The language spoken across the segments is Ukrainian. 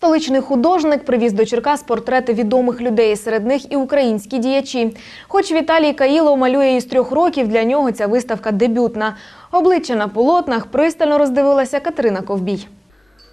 Столичний художник привіз до Черкас портрети відомих людей, серед них і українські діячі. Хоч Віталій Каїлов малює із трьох років, для нього ця виставка дебютна. Обличчя на полотнах пристально роздивилася Катерина Ковбій.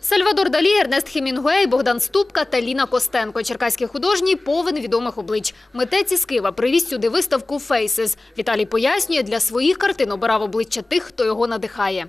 Сальвадор Далі, Ернест Хемінгуей, Богдан Ступка та Ліна Костенко. Черкаський художній повен відомих облич. Митець із Києва привіз сюди виставку «Faces». Віталій пояснює, для своїх картин обирав обличчя тих, хто його надихає.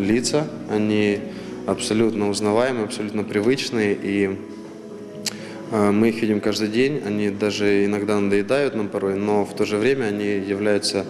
лица, они абсолютно узнаваемые, абсолютно привычные, и э, мы их видим каждый день, они даже иногда надоедают нам порой, но в то же время они являются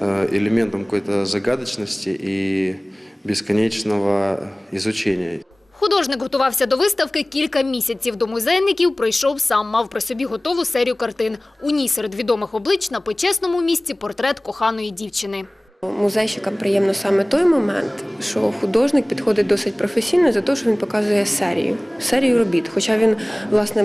э, элементом какой-то загадочности и бесконечного изучения. Художник готувався до виставки кілька місяців. До музейників прийшов сам, мав при собі готову серію картин. У ній серед відомих облич на почесному місці портрет коханої дівчини. Музейщикам приємно саме той момент, що художник підходить досить професійно за те, що він показує серію, серію робіт. Хоча він власне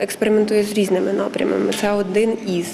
експериментує з різними напрямами. Це один із.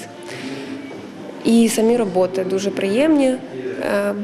І самі роботи дуже приємні, е, м,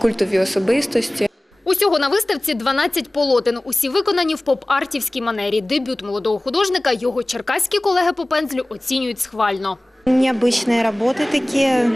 культові особистості. Усього на виставці 12 полотен. Усі виконані в поп-артівській манері. Дебют молодого художника його черкаські колеги по пензлю оцінюють схвально. Необычные работы такие,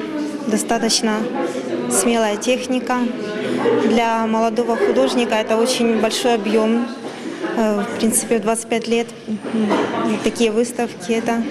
достаточно смелая техника. Для молодого художника это очень большой объем. Э, В принципе, в 25 лет м, такие выставки – это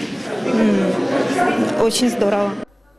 м, очень здорово.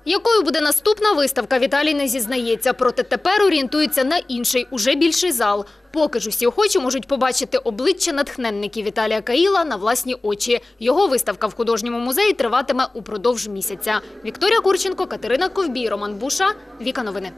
Якою буде наступна виставка, Віталій не зізнається. Проте тепер орієнтується на інший, уже більший зал. Поки ж усі охочі можуть побачити обличчя натхненників Віталія Каїла на власні очі. Його виставка в художньому музеї триватиме упродовж місяця. Вікторія Курченко, Катерина Ковбій, Роман Буша. Віка новини.